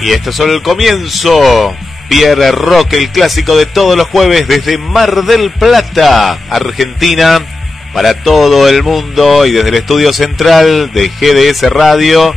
Y esto es solo el comienzo. Pierre Rock, el clásico de todos los jueves desde Mar del Plata, Argentina, para todo el mundo y desde el estudio central de GDS Radio.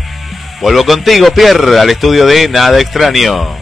Vuelvo contigo, Pierre, al estudio de Nada Extraño.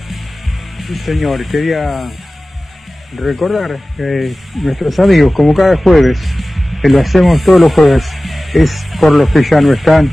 Sí, señor, quería recordar que nuestros amigos, como cada jueves, que lo hacemos todos los jueves, es por los que ya no están,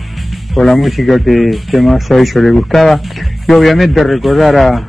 por la música que, que más a ellos les gustaba, y obviamente recordar a,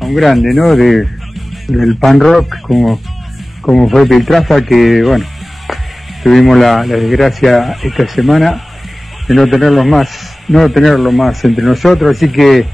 un grande, ¿no? De, del pan rock, como, como fue Piltrafa, que, bueno, tuvimos la, la desgracia esta semana de no tenerlo más, no tenerlo más entre nosotros, así que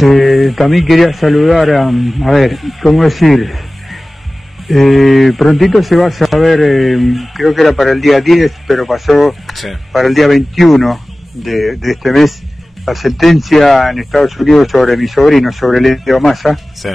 eh, también quería saludar a, a ver, ¿cómo decir? Eh, prontito se va a saber, eh, creo que era para el día 10, pero pasó Sí. para el día 21 de, de este mes, la sentencia en Estados Unidos sobre mi sobrino, sobre Leo Massa. Sí.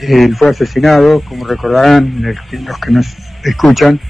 Él fue asesinado, como recordarán el los que nos escuchan,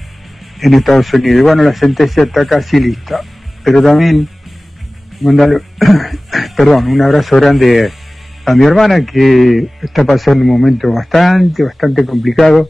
en Estados Unidos. Y bueno, la sentencia está casi lista. Pero también mandarle, perdón, un abrazo grande a mi hermana que está pasando un momento bastante, bastante complicado,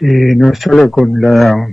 eh, no solo con la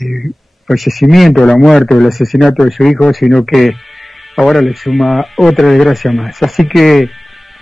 eh, fallecimiento, la muerte o el asesinato de su hijo, sino que ahora le suma otra desgracia más. Así que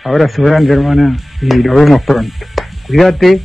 abrazo grande hermana y nos vemos pronto. Cuídate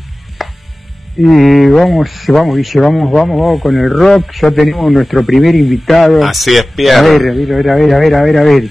y vamos, vamos, Guille, vamos, vamos, vamos con el rock. Ya tenemos nuestro primer invitado. Así es, Pierre. a ver, a ver, a ver, a ver, a ver, a ver.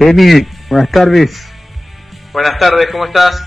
Emi, buenas tardes. Buenas tardes, ¿cómo estás?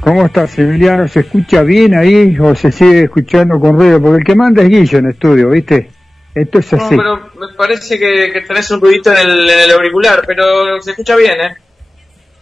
¿Cómo estás, Emiliano? ¿Se escucha bien ahí o se sigue escuchando con ruido? Porque el que manda es Guillo en estudio, ¿viste? Esto es No, así. pero me parece que, que tenés un ruidito en el, en el auricular, pero se escucha bien, ¿eh?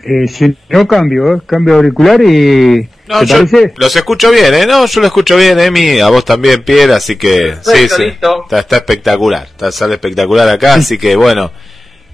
Eh, si no cambio, ¿eh? cambio de auricular y... No, ¿Te yo parece? los escucho bien, ¿eh? No, yo lo escucho bien, Emi, a vos también, Pierre, así que sí, sí, listo. está, está espectacular, está sale espectacular acá, así que bueno,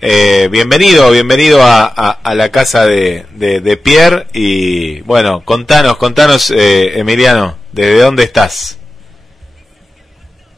eh, bienvenido, bienvenido a, a, a la casa de, de, de Pierre y bueno, contanos, contanos, eh, Emiliano, ¿desde dónde estás?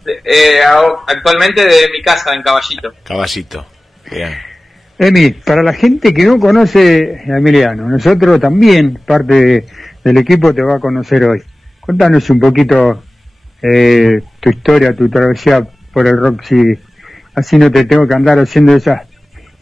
Eh, actualmente de mi casa en Caballito. Caballito. Bien. Emi, para la gente que no conoce a Emiliano, nosotros también, parte de- del equipo, te va a conocer hoy. Cuéntanos un poquito eh, tu historia, tu travesía por el rock, si así no te tengo que andar haciendo esas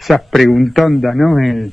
esas preguntondas, ¿no? Eh,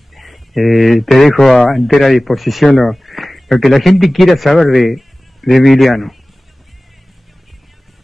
eh, te dejo a entera disposición lo, que la gente quiera saber de, de Emiliano.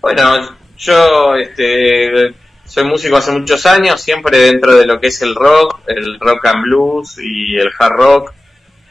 Bueno, yo este, soy músico hace muchos años, siempre dentro de lo que es el rock, el rock and blues y el hard rock.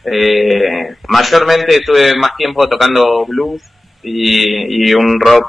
Eh, mayormente estuve más tiempo tocando blues y, y un rock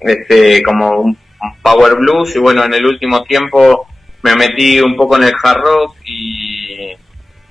este, como un power blues y bueno, en el último tiempo me metí un poco en el hard rock y,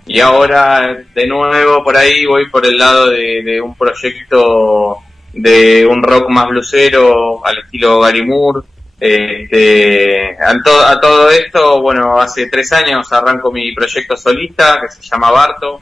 y ahora de nuevo por ahí voy por el lado de, un proyecto de un rock más blusero al estilo Gary Moore. Este, a, to- a todo esto, bueno, hace tres años arranco mi proyecto solista que se llama Barto,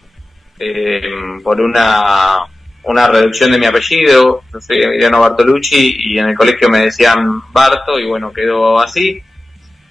eh, por una, una reducción de mi apellido. Yo soy Emiliano Bartolucci y en el colegio me decían Barto y bueno, quedó así.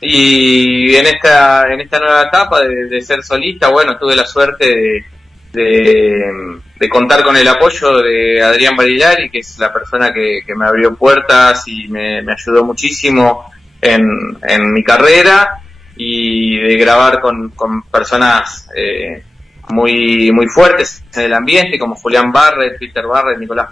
Y en esta, en esta nueva etapa de, ser solista, bueno, tuve la suerte de, de, contar con el apoyo de Adrián Barilari, que es la persona que, me abrió puertas y me, me ayudó muchísimo en, en mi carrera y de grabar con, con personas eh, muy, muy fuertes en el ambiente, como Julián Barret, Peter Barret, Nicolás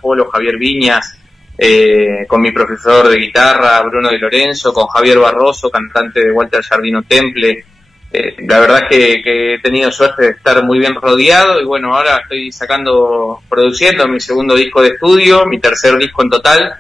Polo, Javier Viñas, eh, con mi profesor de guitarra, Bruno Di Lorenzo, con Javier Barroso, cantante de Walter Jardino Temple. Eh, la verdad es que, he tenido suerte de estar muy bien rodeado y bueno, ahora estoy sacando, produciendo mi segundo disco de estudio, mi tercer disco en total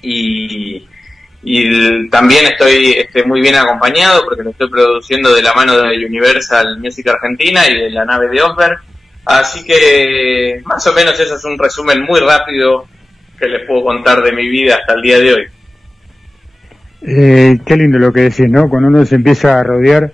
y, y también estoy este, muy bien acompañado porque lo estoy produciendo de la mano de Universal Music Argentina y de la nave de Osberg. Así que más o menos eso es un resumen muy rápido que les puedo contar de mi vida hasta el día de hoy. Eh, qué lindo lo que decís, ¿no? Cuando uno se empieza a rodear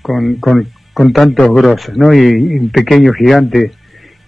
con, con, con tantos grosos, ¿no? Y, un pequeño gigante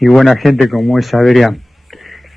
y buena gente como es Adrián.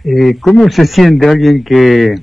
Eh, ¿Cómo se siente alguien que,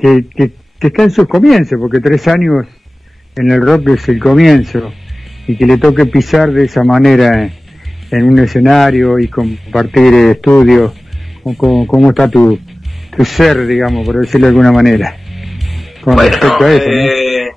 que, que está en sus comienzos? Porque tres años en el rock es el comienzo. y que le toque pisar de esa manera en, un escenario y compartir estudios, ¿cómo, está tu, tu ser, digamos, por decirlo de alguna manera? Con respecto a eso. Eh,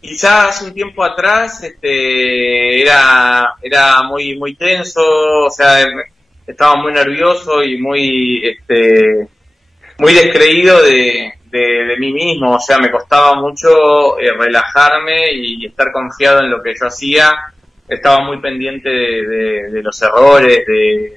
quizás un tiempo atrás este, era, era muy, muy tenso, o sea, estaba muy nervioso y muy, este, muy descreído de, de, mí mismo, o sea, me costaba mucho eh, relajarme y estar confiado en lo que yo hacía, estaba muy pendiente de, los errores, de,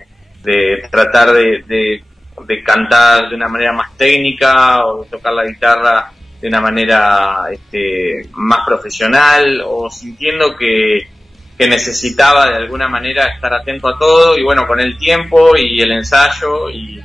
tratar de, cantar de una manera más técnica o de tocar la guitarra de una manera este, más profesional o sintiendo que, que necesitaba de alguna manera estar atento a todo y bueno, con el tiempo y el ensayo y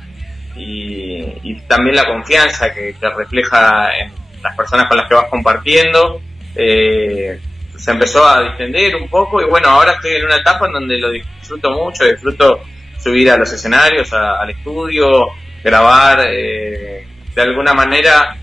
y, también la confianza que, te refleja en las personas con las que vas compartiendo. Eh, se empezó a distender un poco y bueno, ahora estoy en una etapa en donde lo disfruto mucho, disfruto subir a los escenarios, al estudio, grabar, eh, de alguna manera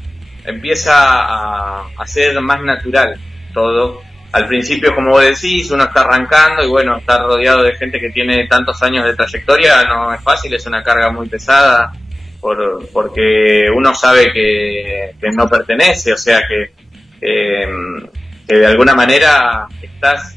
empieza a, a, ser más natural todo. Al principio, como vos decís, uno está arrancando y bueno, estar rodeado de gente que tiene tantos años de trayectoria no es fácil, es una carga muy pesada por, porque uno sabe que, no pertenece, o sea que, que de alguna manera estás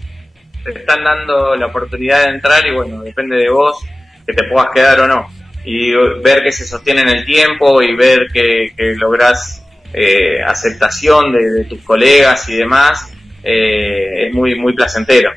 te están dando la oportunidad de entrar y bueno, depende de vos que te puedas quedar o no. Y ver que se sostiene en el tiempo y ver que, que lográs eh, aceptación de, tus colegas y demás, eh, es muy, muy placentero.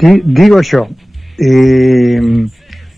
Digo yo, eh,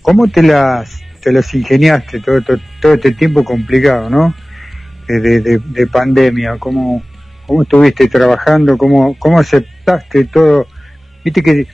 ¿Cómo te las, te las ingeniaste todo, todo, este tiempo complicado, ¿no? De, de, pandemia, ¿cómo, ¿cómo estuviste trabajando? ¿Cómo, ¿Cómo aceptaste todo? Viste que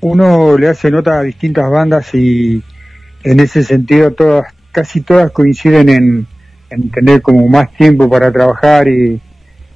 uno le hace nota a distintas bandas y en ese sentido todas, casi todas coinciden en, en tener como más tiempo para trabajar y,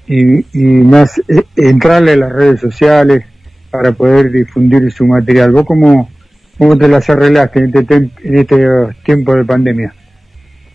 y, más eh, entrarle a las redes sociales para poder difundir su material. ¿Vos cómo, ¿Cómo te las arreglaste en este, en este tiempo de pandemia?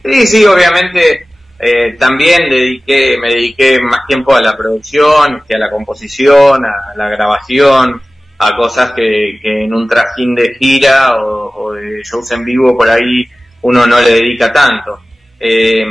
Sí, sí, obviamente eh, también dediqué, me dediqué más tiempo a la producción, a la composición, a la grabación, a cosas que, en un trajín de gira o, de shows en vivo por ahí uno no le dedica tanto. Eh,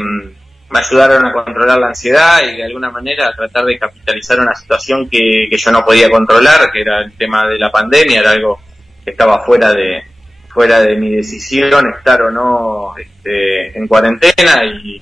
me ayudaron a controlar la ansiedad y de alguna manera a tratar de capitalizar una situación que, que yo no podía controlar, que era el tema de la pandemia, era algo estaba fuera de fuera de mi decisión estar o no este, en cuarentena y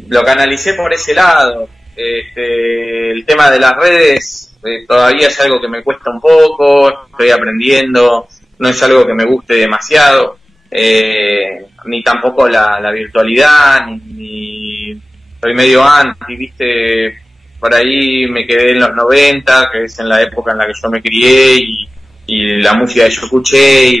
lo canalicé por ese lado. Este, el tema de las redes eh, todavía es algo que me cuesta un poco, estoy aprendiendo, no es algo que me guste demasiado, eh, ni tampoco la, virtualidad, ni, ni, soy medio anti, viste, por ahí me quedé en los 90, que es en la época en la que yo me crié y y la música que yo escuché y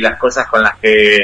las cosas con las que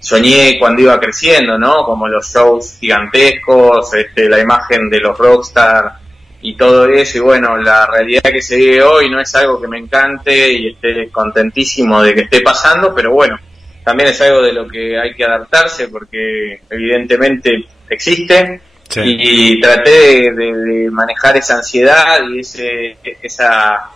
soñé cuando iba creciendo, ¿no? Como los shows gigantescos, este, la imagen de los rockstar y todo eso. Y bueno, la realidad que se vive hoy no es algo que me encante y esté contentísimo de que esté pasando, pero bueno, también es algo de lo que hay que adaptarse porque evidentemente existe y traté de, manejar esa ansiedad y ese, esa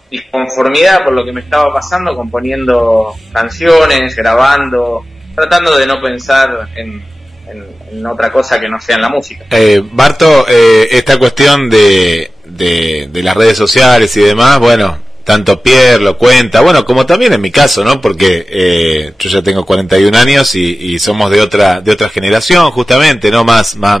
disconformidad por lo que me estaba pasando, componiendo canciones, grabando, tratando de no pensar en, en, otra cosa que no sea en la música. Eh, Barto, eh, esta cuestión de, de, de las redes sociales y demás, bueno, tanto Pierre lo cuenta, bueno, como también en mi caso, ¿no? Porque eh, yo ya tengo 41 años y, somos de otra de otra generación, justamente, ¿no? Más, más,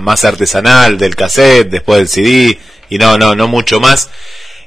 más artesanal, del cassette, después del CD, y no, no, no mucho más.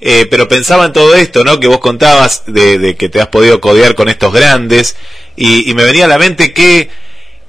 Eh, pero pensaba en todo esto, ¿no? Que vos contabas de, que te has podido codear con estos grandes, y, me venía a la mente que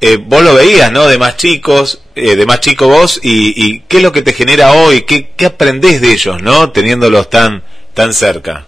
eh, vos lo veías, ¿no? De más chicos, de más chico vos, y, y, qué es lo que te genera hoy, qué, qué aprendés de ellos, ¿no? Teniéndolos tan, tan cerca.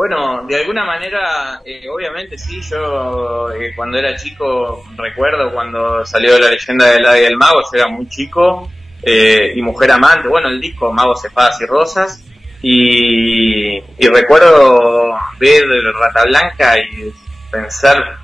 Bueno, de alguna manera, eh, obviamente sí, yo eh, cuando era chico recuerdo cuando salió la leyenda del Ave del Mago, yo era muy chico eh, y mujer amante, bueno, el disco Magos, Espadas y Rosas, y, recuerdo ver Rata Blanca y pensar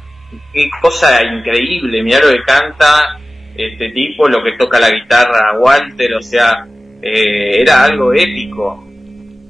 qué cosa increíble, mirar lo que canta este tipo, lo que toca la guitarra Walter, o sea, era algo épico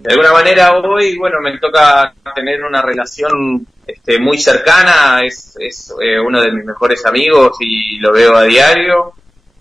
de alguna manera hoy, bueno, me toca tener una relación este, muy cercana, es, es eh, uno de mis mejores amigos y lo veo a diario.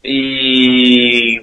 Y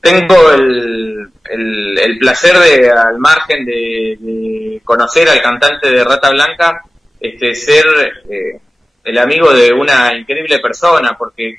tengo el, el, placer de, al margen de, conocer al cantante de Rata Blanca, este, ser eh, el amigo de una increíble persona, porque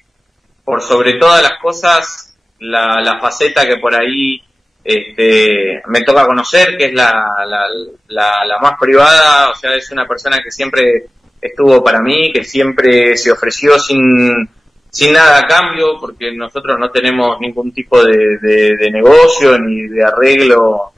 por sobre todas las cosas, la, la faceta que por ahí este, me toca conocer, que es la, la, la, más privada, o sea, es una persona que siempre estuvo para mí, que siempre se ofreció sin, sin nada a cambio, porque nosotros no tenemos ningún tipo de, de, negocio ni de arreglo.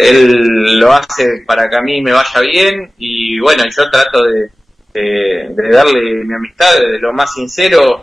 él lo hace para que a mí me vaya bien y bueno, yo trato de, de, darle mi amistad de lo más sincero.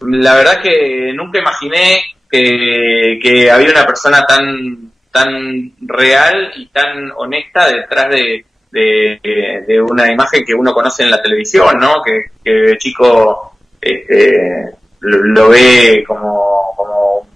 La verdad que nunca imaginé que, había una persona tan, tan real y tan honesta detrás de, de, una imagen que uno conoce en la televisión, ¿no? Que, que el chico este, lo, ve como, como,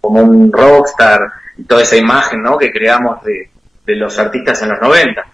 como un rockstar y toda esa imagen, ¿no? Que creamos de, de los artistas en los 90.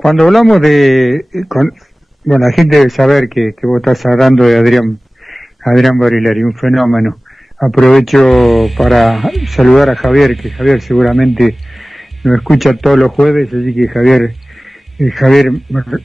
Cuando hablamos de... bueno, la gente debe saber que, que vos estás hablando de Adrián Adrián Barilari, un fenómeno. Aprovecho para saludar a Javier, que Javier seguramente nos escucha todos los jueves, así que Javier, eh, Javier,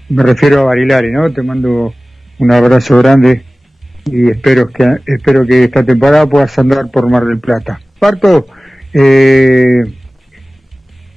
me, refiero a Barilari, ¿no? Te mando un abrazo grande y espero que espero que esta temporada puedas andar por Mar del Plata. Parto, eh,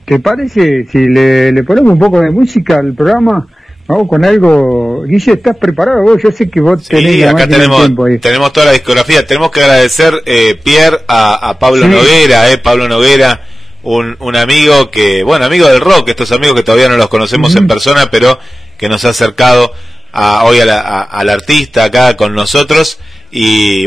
¿te parece si le, le ponemos un poco de música al programa? Vamos con algo. Guille, ¿estás preparado vos? Yo sé que vos tenés acá tenemos, tenemos toda la discografía. Tenemos que agradecer, eh, Pierre, a, Pablo Noguera, eh, Pablo Noguera, un, un, amigo que, bueno, amigo del rock, estos amigos que todavía no los conocemos en persona, pero que nos ha acercado a, hoy al artista acá con nosotros y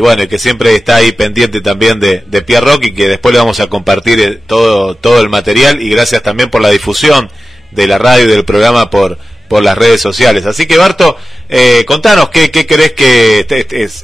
bueno, que siempre está ahí pendiente también de, de Pierre Rock y que después le vamos a compartir eh, todo, todo el material y gracias también por la difusión de la radio y del programa por por las redes sociales. Así que Barto, eh, contanos qué, qué crees que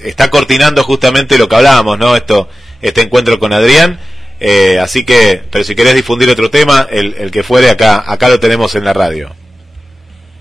está cortinando justamente lo que hablábamos, ¿no? Esto, este encuentro con Adrián. Eh, así que, pero si querés difundir otro tema, el, el que fuere acá, acá lo tenemos en la radio.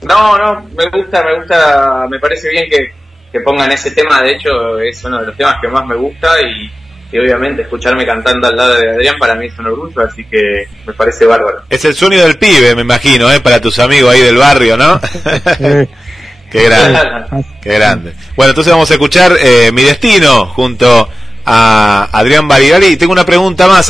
No, no, me gusta, me gusta, me parece bien que, que pongan ese tema. De hecho, es uno de los temas que más me gusta y y obviamente escucharme cantando al lado de Adrián para mí es un orgullo, así que me parece bárbaro. Es el sueño del pibe, me imagino, ¿eh? para tus amigos ahí del barrio, ¿no? qué grande, qué grande. Bueno, entonces vamos a escuchar eh, Mi Destino junto a Adrián Barigari. Y tengo una pregunta más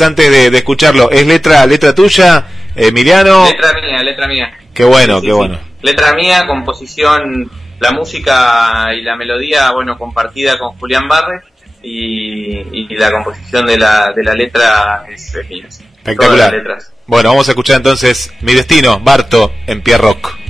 antes de, escucharlo. ¿Es letra letra tuya, Emiliano? Letra mía, letra mía. Qué bueno, qué bueno. Letra mía, composición, la música y la melodía, bueno, compartida con Julián Barre y, la composición de la, de la letra es, Espectacular. Bueno, vamos a escuchar entonces Mi Destino, Barto, en Pierre Rock.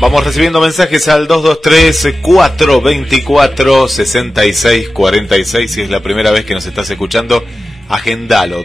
Vamos recibiendo mensajes al 223-424-6646. Si es la primera vez que nos estás escuchando, agendalo.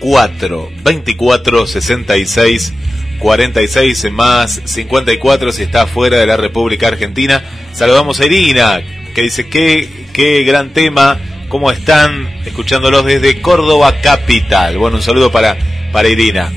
223-424-6646 más 54 si está fuera de la República Argentina. Saludamos a Irina, que dice que qué gran tema. ¿Cómo están? Escuchándolos desde Córdoba Capital. Bueno, un saludo para, para Irina.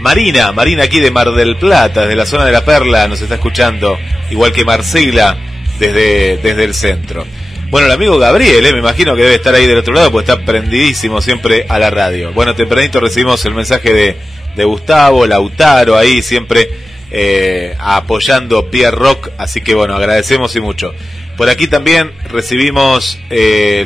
Marina, Marina aquí de Mar del Plata, desde la zona de la Perla, nos está escuchando, igual que Marcela desde, desde el centro. Bueno, el amigo Gabriel, eh, me imagino que debe estar ahí del otro lado, pues está prendidísimo siempre a la radio. Bueno, tempranito recibimos el mensaje de, de Gustavo, Lautaro, ahí siempre eh, apoyando Pierre Rock, así que bueno, agradecemos y mucho. Por aquí también recibimos eh,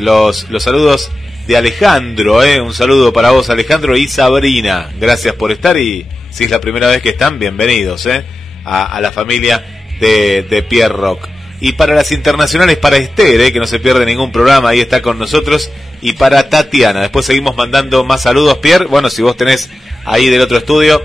los, los saludos de Alejandro. ¿eh? Un saludo para vos, Alejandro y Sabrina. Gracias por estar y si es la primera vez que están, bienvenidos ¿eh? a, la familia de, Pierre Rock. Y para las internacionales, para Esther, ¿eh? que no se pierde ningún programa, ahí está con nosotros. Y para Tatiana, después seguimos mandando más saludos, Pierre. Bueno, si vos tenés ahí del otro estudio,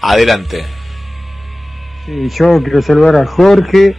adelante. Sí, yo quiero saludar a Jorge.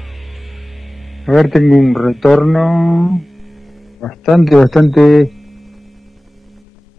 A ver, tengo un retorno bastante, bastante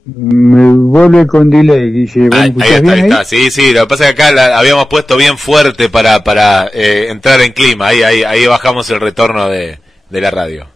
me vuelve con delay, Guille. ahí, está, ahí, está. Sí, sí, lo que pasa es que acá la habíamos puesto bien fuerte para, para eh, entrar en clima. Ahí, ahí, ahí bajamos el retorno de, de la radio.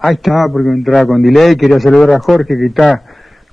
Ahí está, porque entraba con delay. Quería saludar a Jorge que está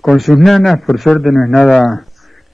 con sus nanas. Por suerte no es nada,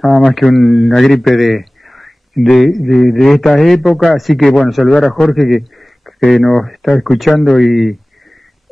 nada más que una gripe de, de, de, esta época. Así que bueno, saludar a Jorge que, que nos está escuchando y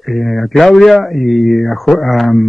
eh, a Claudia y a,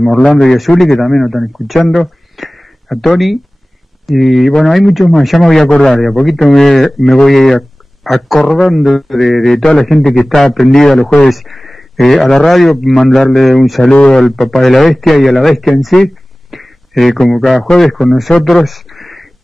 Orlando y a Zuli que también nos están escuchando, a Tony y bueno, hay muchos más, ya me voy a acordar, de a poquito me, voy acordando de, toda la gente que está aprendida los jueves eh, a la radio, mandarle un saludo al papá de la bestia y a la bestia en sí, eh, como cada jueves con nosotros.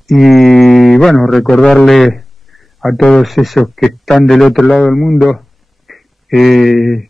Y bueno, recordarle a todos esos que están del otro lado del mundo eh,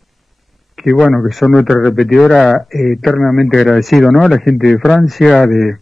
que bueno, que son nuestra repetidora, eh, eternamente agradecido, ¿no? La gente de Francia, de,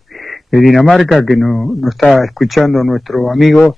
Dinamarca, que nos no está escuchando nuestro amigo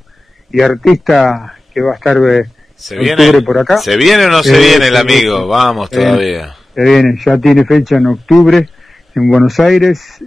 y artista que va a estar de eh, ¿Se viene, por acá. ¿Se viene o no se eh, viene el amigo? Vamos todavía. Se viene, ya tiene fecha en octubre en Buenos Aires.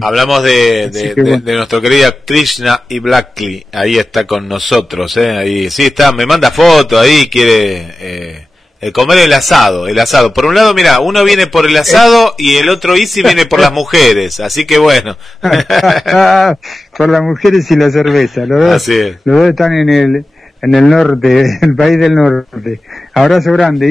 Hablamos de, de, nuestro querido Krishna y Blackley, ahí está con nosotros, ¿eh? ahí sí está, me manda foto, ahí quiere el comer el asado, el asado. Por un lado, mira, uno viene por el asado y el otro Easy viene por las mujeres, así que bueno. por las mujeres y la cerveza, los dos, los dos están en el, en el norte, el país del norte. Abrazo grande,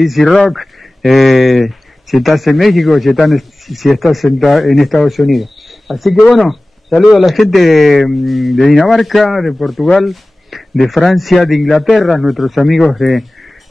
Easy Rock, eh, si estás en México, si, estás, si estás en, Estados Unidos. Así que bueno, saludo a la gente de, de Dinamarca, de Portugal, de Francia, de Inglaterra, nuestros amigos de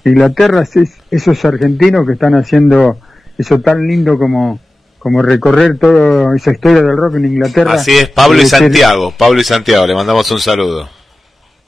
Inglaterra, es esos argentinos que están haciendo eso tan lindo como, como recorrer toda esa historia del rock en Inglaterra. Así es, Pablo y Santiago, Pablo y Santiago, le mandamos un saludo.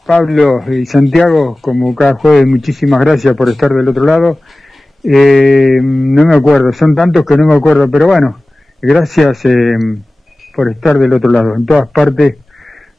Pablo y Santiago, como cada jueves, muchísimas gracias por estar del otro lado. Eh, no me acuerdo, son tantos que no me acuerdo, pero bueno, gracias eh, por estar del otro lado. En todas partes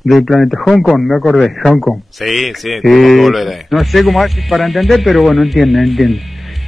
del planeta Hong Kong, me acordé, Hong Kong. Sí, sí, eh, No sé cómo haces para entender, pero bueno, entiende, entiende.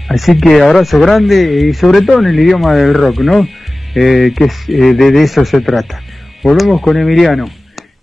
Así que abrazo grande y sobre todo en el idioma del rock, ¿no? Eh, que es, eh, de, eso se trata. Volvemos con Emiliano.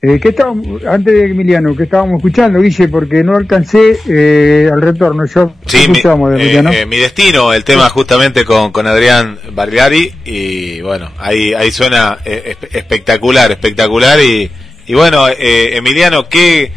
Eh, ¿qué estábamos, antes de Emiliano, que estábamos escuchando, Guille? Porque no alcancé eh, al retorno. Yo sí, mi, de Emiliano? mi destino, el tema justamente con, con Adrián Barriari. Y bueno, ahí, ahí suena espectacular, espectacular. Y, y bueno, eh, Emiliano, ¿qué,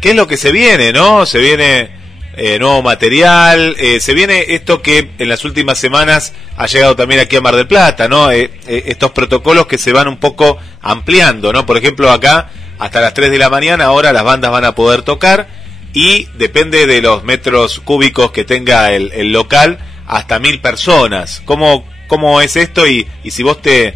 ¿qué es lo que se viene, no? Se viene eh, nuevo material, eh, se viene esto que en las últimas semanas ha llegado también aquí a Mar del Plata, ¿no? estos protocolos que se van un poco ampliando, ¿no? Por ejemplo, acá hasta las 3 de la mañana ahora las bandas van a poder tocar y depende de los metros cúbicos que tenga el, el local, hasta mil personas. ¿Cómo, cómo es esto? Y, y si vos te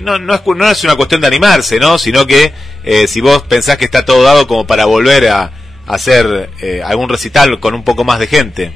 no, no, es, no es una cuestión de animarse, ¿no? Sino que eh, si vos pensás que está todo dado como para volver a, hacer eh, algún recital con un poco más de gente.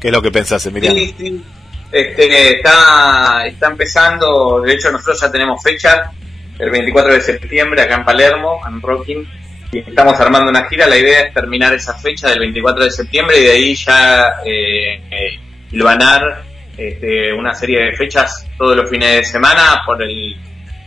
¿Qué es lo que pensás, Emiliano? Sí, Este, está, está empezando, de hecho nosotros ya tenemos fecha, el 24 de septiembre acá en Palermo, en Rocking. estamos armando una gira. La idea es terminar esa fecha del 24 de septiembre y de ahí ya eh, hilvanar este, una serie de fechas todos los fines de semana por el,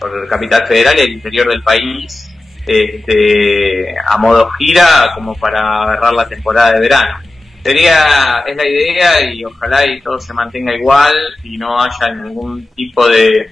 por Capital Federal y el interior del país este, a modo gira como para agarrar la temporada de verano. Sería, es la idea y ojalá y todo se mantenga igual y no haya ningún tipo de,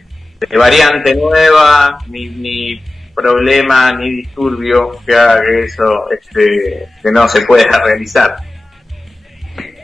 variante nueva, ni, ni problema, ni disturbio que haga que eso este, que no se pueda realizar.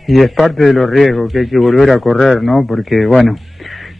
Y es parte de los riesgos que hay que volver a correr, ¿no? Porque, bueno,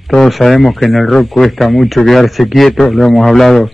todos sabemos que en el rock cuesta mucho quedarse quieto, lo hemos hablado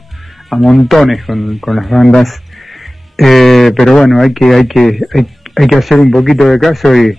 a montones con, con las bandas, eh, pero bueno, hay que, hay que, hay, que hacer un poquito de caso y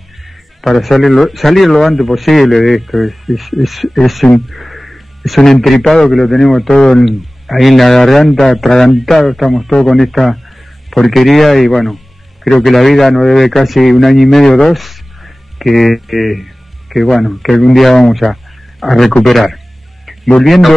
para salir lo, salir lo antes posible de esto. Es, es, un, es un entripado que lo tenemos todo ahí en la garganta, atragantado, estamos todos con esta porquería y bueno, creo que la vida nos debe casi un año y medio, dos, que, que, bueno, que algún día vamos a, a recuperar. Volviendo,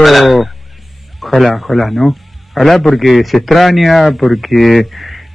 ojalá, ojalá, ¿no? Ojalá porque se extraña, porque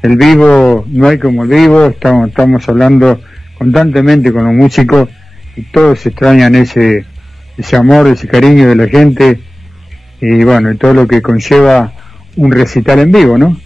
el vivo no hay como el vivo, estamos, estamos hablando constantemente con los músicos y todos extrañan ese, ese amor, ese cariño de la gente y bueno, y todo lo que conlleva un recital en vivo, ¿no?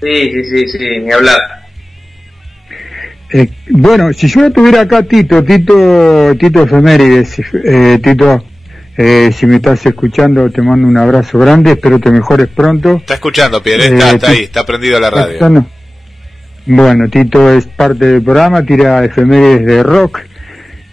Sí, sí, sí, sí, ni hablar. Eh, bueno, si yo tuviera acá Tito, Tito, Tito Efemérides, eh, Tito, eh, si me estás escuchando, te mando un abrazo grande, espero te mejores pronto. Está escuchando, Pierre, está, eh, ahí, está prendido la radio. Bueno, Tito es parte del programa, tira efemérides de rock,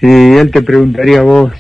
y él te preguntaría a vos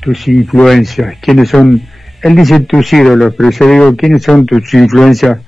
tus influencias, quiénes son, él dice tus ídolos, pero yo digo, quiénes son tus influencias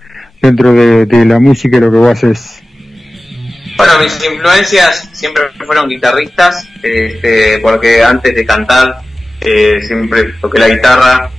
dentro de, la música y lo que vos haces. Bueno, mis influencias siempre fueron guitarristas, este, porque antes de cantar eh, siempre toqué la guitarra.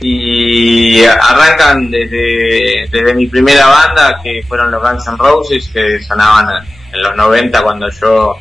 Y arrancan desde, desde mi primera banda que fueron los Guns N' Roses que sonaban en los 90 cuando yo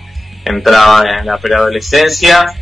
entraba en la preadolescencia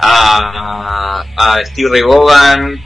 a, a Steve Ray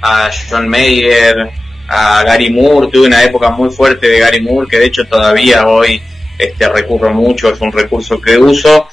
a John Mayer a Gary Moore. Tuve una época muy fuerte de Gary Moore que de hecho todavía hoy este recurro mucho es un recurso que uso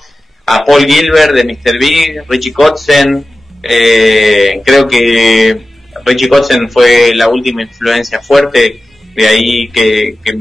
a Paul Gilbert de Mr. Big Richie Kotzen eh, creo que Richie Kotzen fue la última influencia fuerte, de ahí que, que,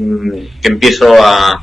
empiezo a,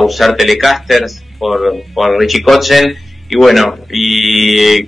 usar Telecasters por, Richie Kotzen y bueno, y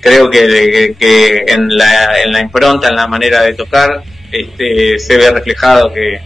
creo que, que en, la, en la impronta, en la manera de tocar, este, se ve reflejado que,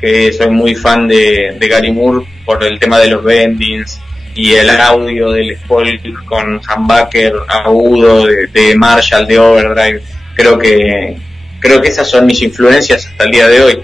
que soy muy fan de, de Gary Moore por el tema de los bendings, y el audio del folk con humbucker agudo de, Marshall, de Overdrive, creo que creo que esas son mis influencias hasta el día de hoy.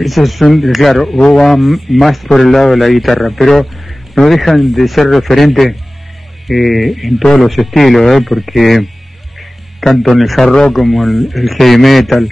Esas son, claro, vos va más por el lado de la guitarra, pero no dejan de ser referentes eh, en todos los estilos, ¿eh? porque tanto en el hard rock como en el heavy metal,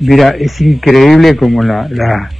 mira, es increíble como la, la,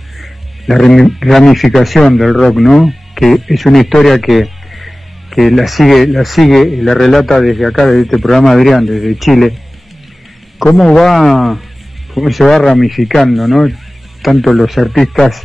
la ramificación del rock, ¿no? que es una historia que, que la sigue, la sigue y la relata desde acá, desde este programa Adrián, desde Chile, cómo va, cómo se va ramificando, ¿no? Tanto los artistas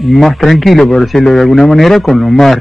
más tranquilos, por decirlo de alguna manera, con lo más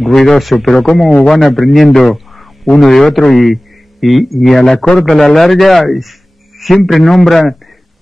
ruidoso, pero cómo van aprendiendo uno de otro y, y, a la corta, a la larga, siempre nombran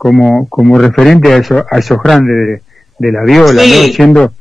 como, como referente a, eso, a esos grandes de, la viola, ¿no? Siendo,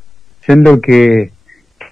siendo que,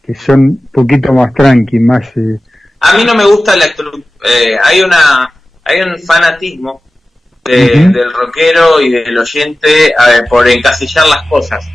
que son un poquito más tranqui, más... Eh, a mí no me gusta la... Eh, hay una hay un fanatismo del rockero y del oyente por encasillar las cosas.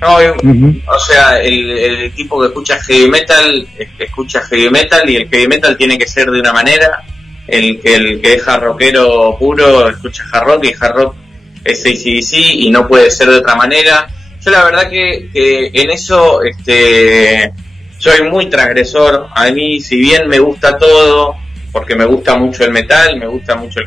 No, O sea, el, tipo que escucha heavy metal escucha heavy metal y el heavy metal tiene que ser de una manera. El que el que es rockero puro escucha hard rock y hard rock es ACDC y no puede ser de otra manera. Yo la verdad que, que en eso este soy muy transgresor. A mí, si bien me gusta todo, porque me gusta mucho el metal, me gusta mucho el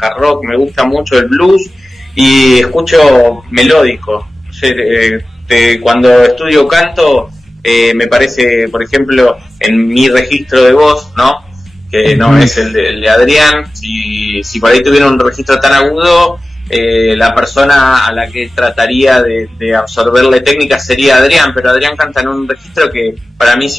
hard rock, me gusta mucho el blues y escucho melódico. Eh, cuando estudio canto, eh, me parece, por ejemplo, en mi registro de voz, ¿no? Que no es el de, Adrián, si, si por ahí tuviera un registro tan agudo, eh, la persona a la que trataría de, de, absorberle técnica sería Adrián, pero Adrián canta en un registro que para mí es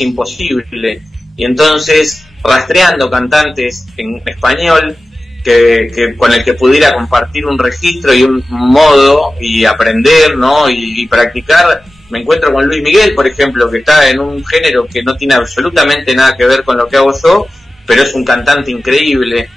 imposible. Y entonces, rastreando cantantes en español, que, con el que pudiera compartir un registro y un modo y aprender, ¿no? Y, practicar. Me encuentro con Luis Miguel, por ejemplo, que está en un género que no tiene absolutamente nada que ver con lo que hago yo, pero es un cantante increíble.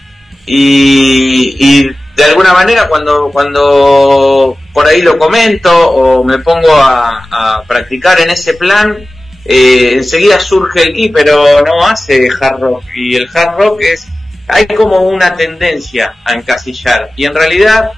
Y, de alguna manera cuando, cuando por ahí lo comento o me pongo a, practicar en ese plan, eh, enseguida surge el pero no hace hard rock. Y el hard rock es hay como una tendencia a encasillar y en realidad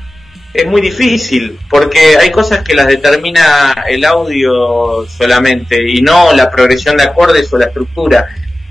es muy difícil porque hay cosas que las determina el audio solamente y no la progresión de acordes o la estructura.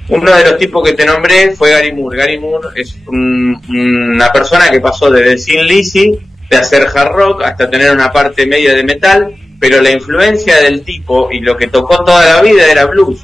Uno de los tipos que te nombré fue Gary Moore. Gary Moore es una persona que pasó desde Sin Lizzy, de hacer hard rock hasta tener una parte media de metal, pero la influencia del tipo y lo que tocó toda la vida era blues.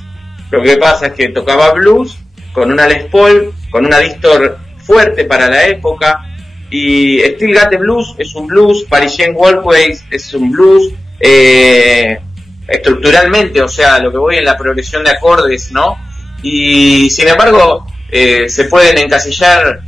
Lo que pasa es que tocaba blues con una Les Paul, con una distor fuerte para la época. Y Still Got Blues es un blues, Parisian Walkways es un blues, eh, estructuralmente, o sea, lo que voy en la progresión de acordes, ¿no? Y sin embargo, eh, se pueden encasillar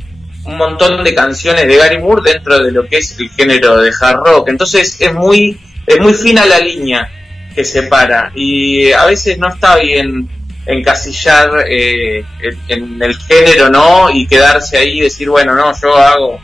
un montón de canciones de Gary Moore dentro de lo que es el género de hard rock. Entonces es muy, es muy fina la línea que separa y a veces no está bien encasillar eh, en el género, ¿no? Y quedarse ahí y decir, bueno, no, yo hago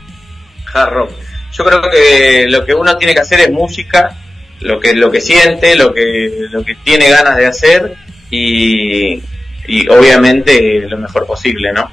hard rock. Yo creo que lo que uno tiene que hacer es música, lo que lo que siente, lo que lo que tiene ganas de hacer y, y obviamente lo mejor posible, ¿no?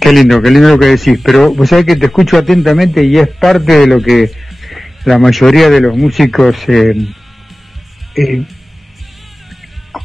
Qué lindo, qué lindo lo que decís, pero vos sabés que te escucho atentamente y es parte de lo que la mayoría de los músicos eh, eh,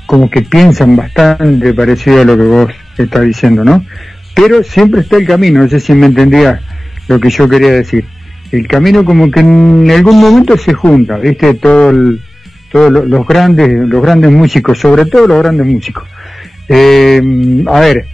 como que piensan bastante parecido a lo que vos estás diciendo, ¿no? Pero siempre está el camino, no sé si me entendías lo que yo quería decir. El camino como que en algún momento se junta, ¿viste? Todo todos los grandes, los grandes músicos, sobre todo los grandes músicos. Eh, a ver,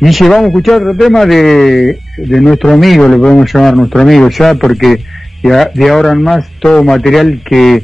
dice, vamos a escuchar otro tema de, de nuestro amigo, le podemos llamar nuestro amigo ya, porque de, ahora en más todo material que,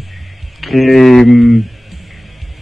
que mm,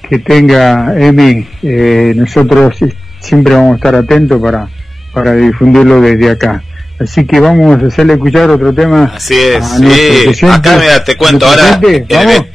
que tenga Emi, eh, nosotros siempre vamos a estar atentos para, para difundirlo desde acá. Así que vamos a hacerle escuchar otro tema. Así es, sí. Acá mira, te cuento, ahora en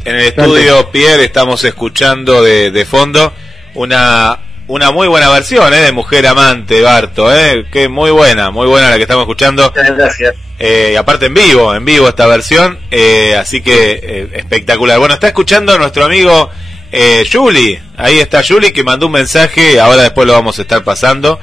el, estudio Pierre estamos escuchando de, de fondo una una muy buena versión ¿eh? de Mujer Amante, Barto, ¿eh? que muy buena, muy buena la que estamos escuchando. Gracias. Eh, aparte en vivo, en vivo esta versión, eh, así que eh, espectacular. Bueno, está escuchando nuestro amigo eh, Julie, ahí está Julie que mandó un mensaje, ahora después lo vamos a estar pasando.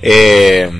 Eh,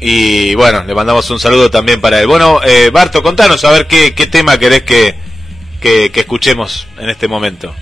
y bueno, le mandamos un saludo también para él. Bueno, eh, Barto, contanos a ver qué, qué tema querés que, que, escuchemos en este momento.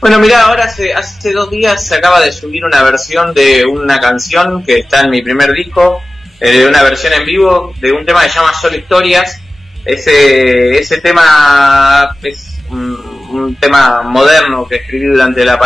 Bueno, mira, ahora hace, hace dos días se acaba de subir una versión de una canción que está en mi primer disco, eh, una versión en vivo de un tema que se llama Solo Historias. Ese, ese tema es un, tema moderno que escribí durante la,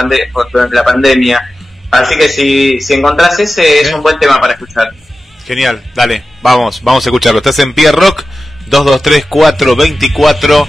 durante la pandemia. Así que si, si encontrás ese, es un buen tema para escuchar. Genial, dale, vamos, vamos a escucharlo. Estás en Pierre Rock, 223 424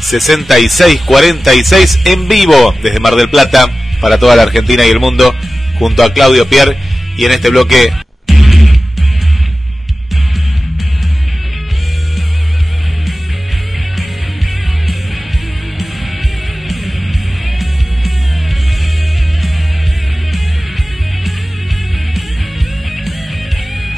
6646 en vivo desde Mar del Plata para toda la Argentina y el mundo junto a Claudio Pierre y en este bloque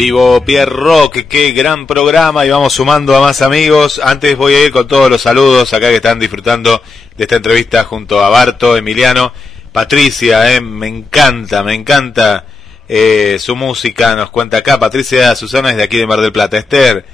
vivo Pierre Rock, qué gran programa y vamos sumando a más amigos. Antes voy a ir con todos los saludos acá que están disfrutando de esta entrevista junto a Barto, Emiliano, Patricia, eh, me encanta, me encanta eh, su música, nos cuenta acá Patricia Susana desde aquí de Mar del Plata, Esther,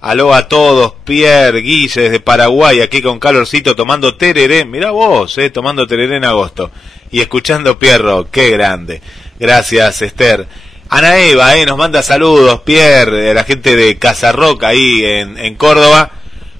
aló a todos, Pierre, Guille desde Paraguay, aquí con calorcito tomando tereré, mira vos, eh, tomando tereré en agosto y escuchando Pierre Rock, qué grande. Gracias Esther. Ana Eva, eh, nos manda saludos, Pierre, la gente de Casa Rock ahí en, en Córdoba.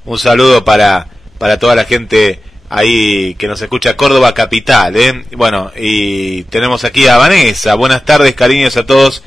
Un saludo para, para toda la gente ahí que nos escucha Córdoba Capital. ¿eh? Bueno, y tenemos aquí a Vanessa. Buenas tardes, cariños a todos.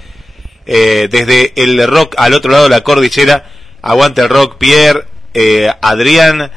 Eh, desde el rock al otro lado de la cordillera. Aguante el rock, Pierre, eh, Adrián,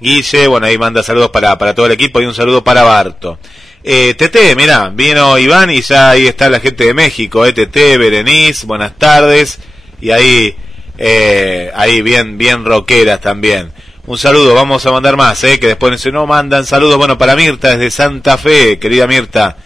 Guille. Bueno, ahí manda saludos para, para todo el equipo y un saludo para Barto. Eh, Tete, mira, vino Iván y ya ahí está la gente de México, eh, Tete, Berenice, buenas tardes. Y ahí, eh, ahí bien, bien rockeras también. Un saludo, vamos a mandar más, eh, que después no mandan saludos. Bueno, para Mirta desde Santa Fe, querida Mirta.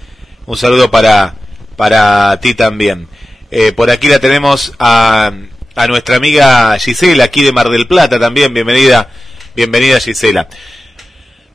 Un saludo para, para ti también. Eh, por aquí la tenemos a, a nuestra amiga Gisela, aquí de Mar del Plata también. Bienvenida, bienvenida Gisela.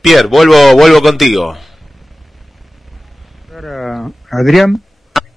Pierre, vuelvo, vuelvo contigo a Adrián,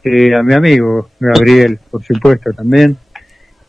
eh, a mi amigo Gabriel, por supuesto, también,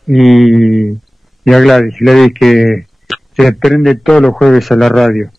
y, a Gladys, Gladys que se prende todos los jueves a la radio.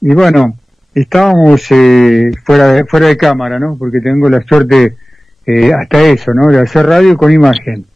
Y bueno, estábamos eh, fuera, de, fuera de cámara, ¿no? Porque tengo la suerte, eh, hasta eso, ¿no? De hacer radio con imagen.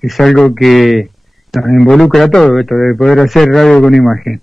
Es algo que nos involucra a todo esto, de poder hacer radio con imagen.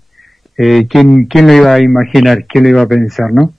Eh, ¿quién, ¿Quién lo iba a imaginar? ¿Quién lo iba a pensar, no?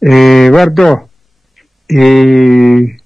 Eh, Barto, eh,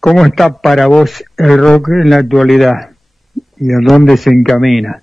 ¿cómo está para vos el rock en la actualidad? ¿Y a dónde se encamina?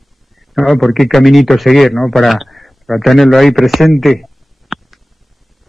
¿Por qué caminito seguir, no? Para, para tenerlo ahí presente.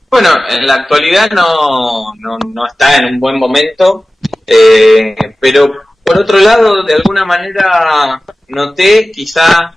Bueno, en la actualidad no, no, no está en un buen momento, eh, pero por otro lado, de alguna manera noté quizá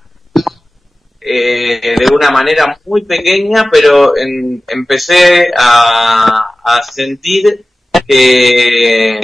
eh, de una manera muy pequeña, pero en, empecé a, sentir que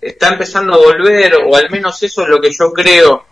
está empezando a volver, o al menos eso es lo que yo creo,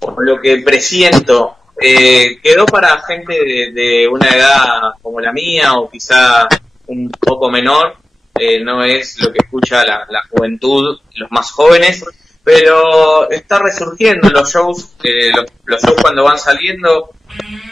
o lo que presiento. Eh, quedó para gente de, una edad como la mía, o quizá un poco menor, eh, no es lo que escucha la juventud, los más jóvenes, pero está resurgiendo los shows, eh, los, shows cuando van saliendo,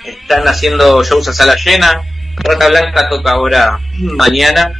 están haciendo shows a sala llena. Rata Blanca toca ahora mañana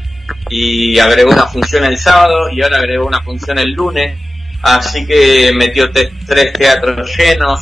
y agregó una función el sábado y ahora agregó una función el lunes. Así que metió tres teatros llenos.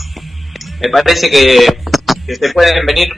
Me parece que, que se pueden venir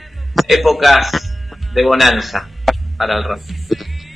épocas de bonanza para el rock.